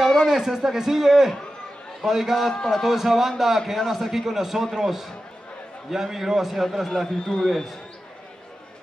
Cabrones, esta que sigue dedicada para toda esa banda que ya no está aquí con nosotros. Ya emigró hacia otras latitudes.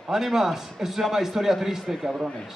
Ánimas, esto se llama Historia Triste, cabrones.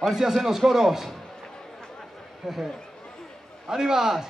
A ver si hacen los coros. ¡Ánimas!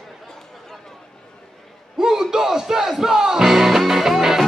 ¡Un, dos, tres, va!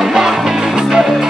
Oh,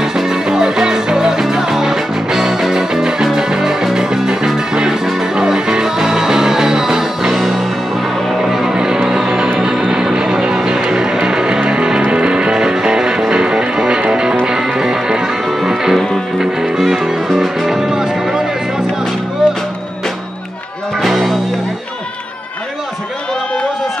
Arriba, se quedan con las.